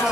No,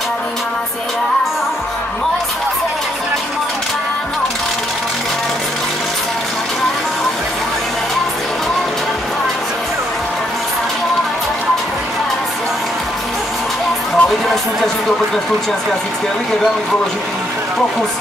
ideme súťažiť do Brda Turčianskej asickej lige, veľmi dôležitý pokus,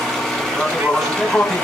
veľmi dôležité body.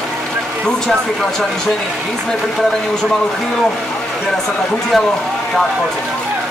Turčianske klačali ženy, my sme pripravení už o malú chvíľu, teraz sa tak udialo, tak poďme.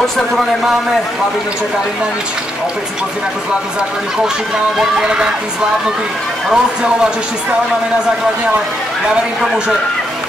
Odštartované máme, chlapi nečakali na nič. Opäť si pozrime, ako zvládnu základný košík, nádherný, elegantný, zvládnutý. Rozdielovač ešte stále máme na základne, ale ja verím tomu, že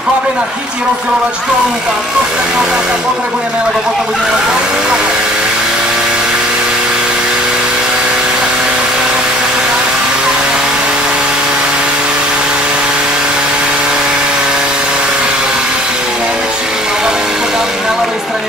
chlapena chytí rozdielovač do rúk a to sa potrebujeme, lebo potom budeme mať veľmi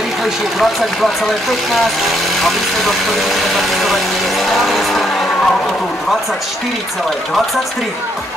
strane rýchlejšie 22,15 a výsledok, ktorý budeme zapisovať, je na strane hodnotu 24,23.